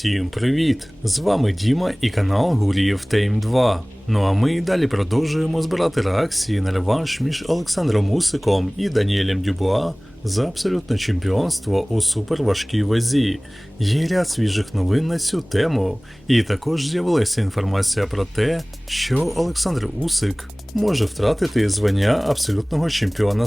Всім привіт! З вами Діма і канал Гурієв Тейм 2. Ну а ми і далі продовжуємо збирати реакції на реванш між Олександром Усиком і Даніелем Дюбуа за абсолютне чемпіонство у суперважкій вазі. Є ряд свіжих новин на цю тему, і також з'явилася інформація про те, що Олександр Усик може втратити звання абсолютного чемпіона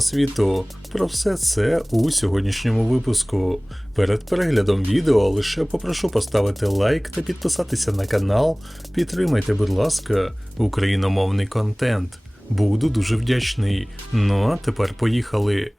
світу. Про все це у сьогоднішньому випуску. Перед переглядом відео лише попрошу поставити лайк та підписатися на канал. Підтримайте, будь ласка, україномовний контент. Буду дуже вдячний. Ну а тепер поїхали.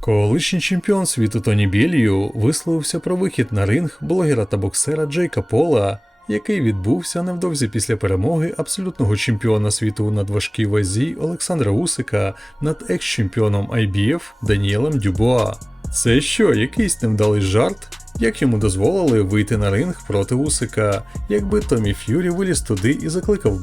Колишній чемпіон світу Тоні Білію висловився про вихід на ринг блогера та боксера Джейка Пола, який відбувся невдовзі після перемоги абсолютного чемпіона світу у надважкій вазі Олександра Усика над екс-чемпіоном IBF Даніелем Дюбуа. Це що, якийсь невдалий жарт? Як йому дозволили вийти на ринг проти Усика? Якби Томі Ф'юрі виліз туди і закликав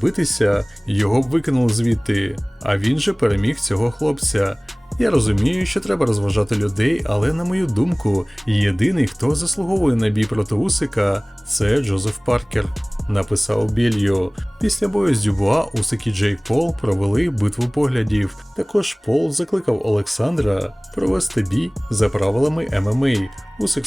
битися, його б викинули звідти. А він же переміг цього хлопця. Я розумію, що треба розважати людей, але на мою думку, єдиний, хто заслуговує на бій проти Усика, це Джозеф Паркер. Написав Більйо. Після бою з Дюбуа Усик і Джейк Пол провели битву поглядів. Також Пол закликав Олександра провести бій за правилами ММА. Усик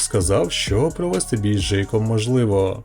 сказав, що провести бій з Джейком можливо.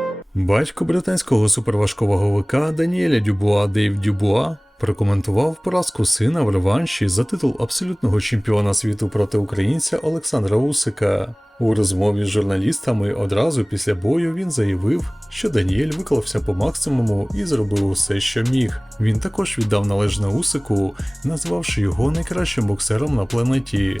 Батько британського суперважковаговика Даніеля Дюбуа Дейв Дюбуа прокоментував поразку сина в реванші за титул абсолютного чемпіона світу проти українця Олександра Усика. У розмові з журналістами одразу після бою він заявив, що Даніель виклався по максимуму і зробив усе, що міг. Він також віддав належне Усику, назвавши його найкращим боксером на планеті.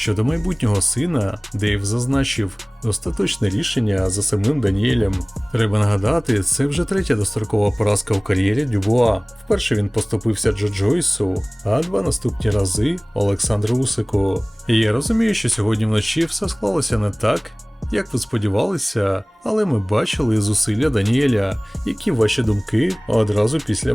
Щодо майбутнього сина, Дейв зазначив остаточне рішення за самим Даніелем. Треба нагадати, це вже третя дострокова поразка в кар'єрі Дюбуа. Вперше він поступився Джо Джойсу, а два наступні рази Олександру Усику. І я розумію, що сьогодні вночі все склалося не так. Як ви сподівалися, але ми бачили зусилля Даніеля, які ваші думки одразу після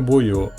бою.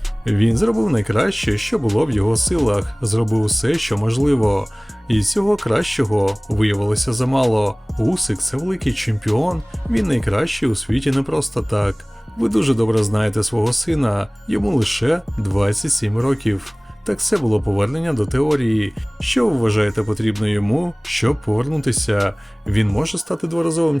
Він зробив найкраще, що було в його силах, зробив усе, що можливо. І цього кращого виявилося замало. Усик це великий чемпіон, він найкращий у світі не просто так. Ви дуже добре знаєте свого сина, йому лише 27 років. Так це було повернення до теорії. Що ви вважаєте потрібно йому, щоб повернутися? Він може стати дворазовим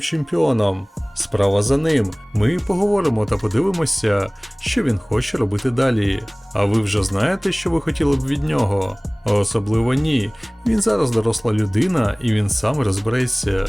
чемпіоном. Справа за ним. Ми поговоримо та подивимося, що він хоче робити далі. А ви вже знаєте, що ви хотіли б від нього? Особливо ні. Він зараз доросла людина і він сам розбереться.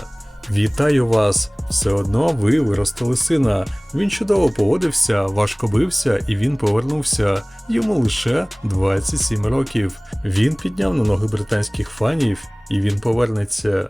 Вітаю вас! Все одно ви виростили сина. Він чудово поводився, важко бився і він повернувся. Йому лише 27 років. Він підняв на ноги британських фанів і він повернеться.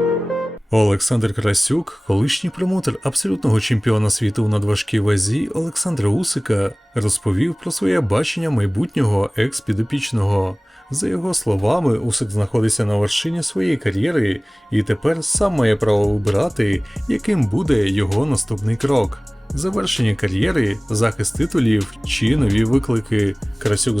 Олександр Красюк, колишній промоутер абсолютного чемпіона світу у надважкій вазі Олександра Усика, розповів про своє бачення майбутнього екс-підопічного. За його словами, Усик знаходиться на вершині своєї кар'єри і тепер сам має право вибирати, яким буде його наступний крок. Завершення кар'єри, захист титулів чи нові виклики. Красюк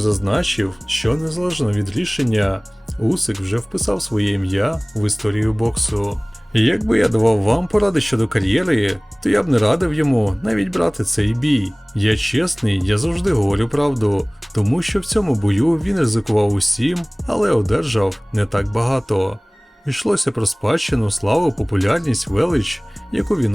зазначив, що незалежно від рішення, Усик вже вписав своє ім'я в історію боксу. Якби я давав вам поради щодо кар'єри, то я б не радив йому навіть брати цей бій. Я чесний, я завжди говорю правду, тому що в цьому бою він ризикував усім, але одержав не так багато. Йшлося про спадщину, славу, популярність, велич, яку він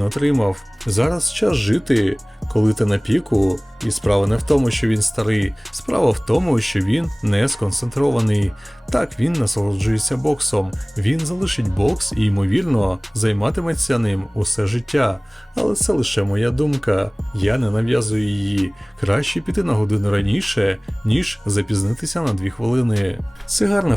отримав. Зараз час жити, коли ти на піку, і справа не в тому, що він старий, справа в тому, що він не сконцентрований. Так він насолоджується боксом, він залишить бокс і, ймовірно, займатиметься ним усе життя. Але це лише моя думка, я не нав'язую її. Краще піти на годину раніше, ніж запізнитися на дві хвилини. Це гарна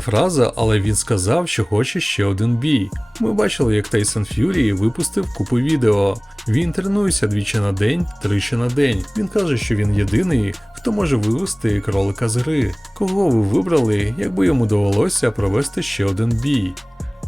фраза, але він сказав, що хоче ще один бій. Ми бачили, як Тайсон Ф'юрі випустив купу відео. Він тренується двічі на день, тричі на день. Він каже, що він єдиний, хто може вивести кролика з гри. Кого ви вибрали, якби йому довелося провести ще один бій?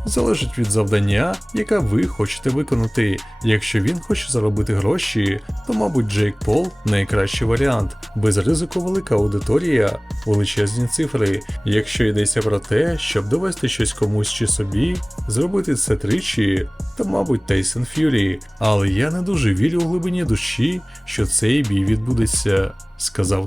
Залежить від завдання, яке ви хочете виконати. Якщо він хоче заробити гроші, то, мабуть, Джейк Пол найкращий варіант. Без ризику велика аудиторія, величезні цифри. Якщо йдеться про те, щоб довести щось комусь чи собі, зробити це тричі, то, мабуть, Тейсон Ф'юрі. Але я не дуже вірю у глибині душі, що цей бій відбудеться, сказав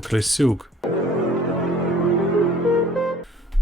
Красюк.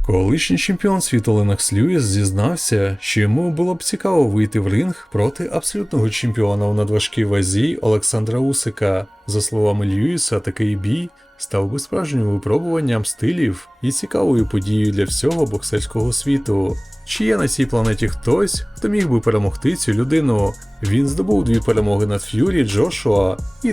Колишній чемпіон світу Ленокс Льюіс зізнався, що йому було б цікаво вийти в ринг проти абсолютного чемпіона у надважкій вазі Олександра Усика. За словами Льюіса, такий бій став би справжнім випробуванням стилів і цікавою подією для всього боксерського світу. Чи є на цій планеті хтось, хто міг би перемогти цю людину? Він здобув дві перемоги над Ф'юрі Джошуа і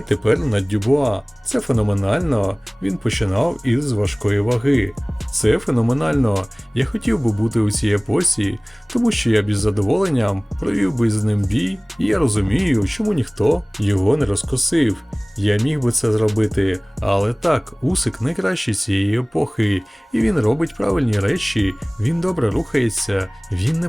тепер над Дюбуа. Це феноменально. Він починав із важкої ваги. Це феноменально. Я хотів би бути у цій епосі, тому що я б із задоволенням провів би з ним бій, і я розумію, чому ніхто його не розкосив. Я міг би це зробити, але так, Усик найкращий цієї епохи, і він робить правильні речі, він добре рухається, він не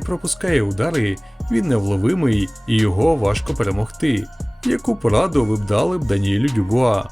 пропускає удари, він невловимий і його важко перемогти. Яку пораду ви б дали б Даніелю Дюбуа?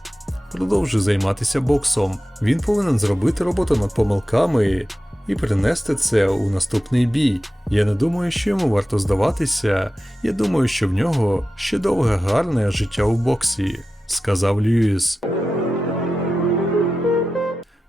Продовжуй займатися боксом. Він повинен зробити роботу над помилками і перенести це у наступний бій. Я не думаю, що йому варто здаватися. Я думаю, що в нього ще довге гарне життя у боксі, сказав Льюіс.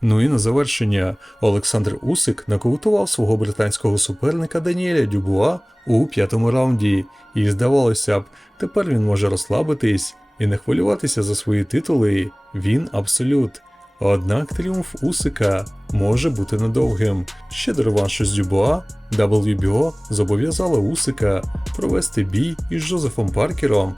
Ну і на завершення Олександр Усик нокаутував свого британського суперника Даніеля Дюбуа у п'ятому раунді, і здавалося б, тепер він може розслабитись і не хвилюватися за свої титули. Він абсолют. Однак тріумф Усика може бути недовгим. Ще до реваншу з Дюбуа WBO зобов'язала Усика провести бій із Джозефом Паркером,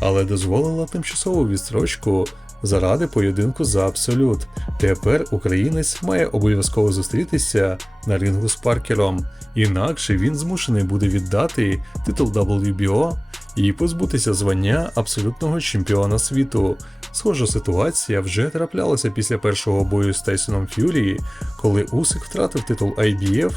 але дозволила тимчасову відстрочку заради поєдинку за абсолют. Тепер українець має обов'язково зустрітися на рингу з Паркером, інакше він змушений буде віддати титул WBO і позбутися звання абсолютного чемпіона світу. Схожа ситуація вже траплялася після першого бою з Тайсоном Ф'юрі, коли Усик втратив титул IBF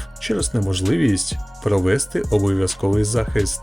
через неможливість провести обов'язковий захист.